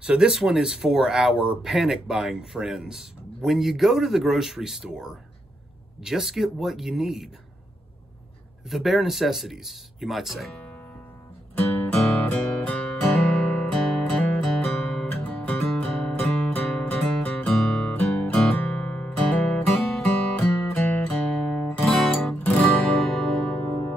So this one is for our panic buying friends. When you go to the grocery store, just get what you need. The bare necessities, you might say.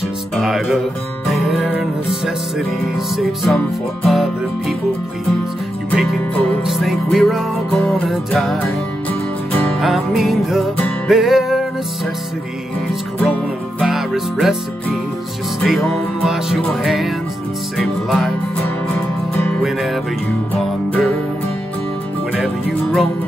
Just buy the bare necessities, save some for other people, please. You making folks think we're all gonna die. I mean the bare necessities, coronavirus recipes. Just stay home, wash your hands, and save life. Whenever you wander, whenever you roam,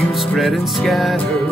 you spread and scatter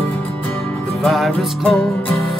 the virus clones.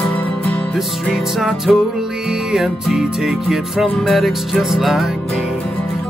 The streets are totally empty. Take it from medics just like me.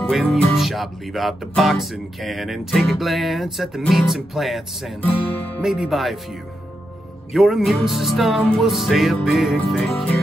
When you shop, leave out the boxing can and take a glance at the meats and plants and maybe buy a few. Your immune system will say a big thank you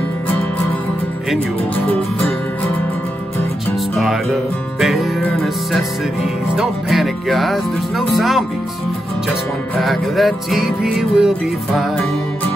and you'll pull through. Just buy the bare necessities. Don't panic, guys. There's no zombies. Just one pack of that TP will be fine.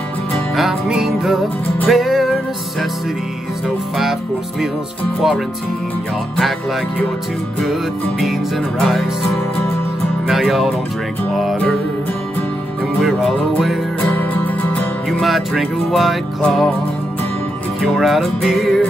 I mean the bare necessities, no five-course meals for quarantine. Y'all act like you're too good for beans and rice. Now y'all don't drink water, and we're all aware. You might drink a White Claw if you're out of beer.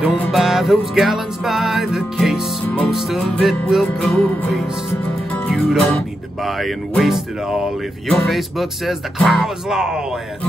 Don't buy those gallons by the case, most of it will go to waste. You don't need to buy and waste it all if your Facebook says the cow is law. And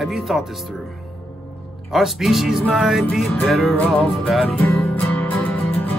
have you thought this through? Our species might be better off without you.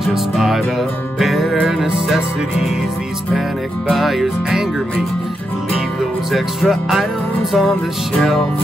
Just buy the bare necessities. These panic buyers anger me. Leave those extra items on the shelf.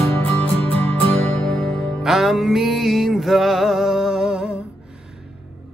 I mean the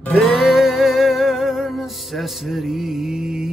bare necessities.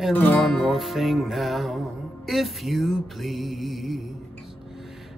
And one more thing now, if you please.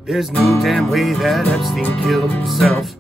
There's no damn way that Epstein killed himself.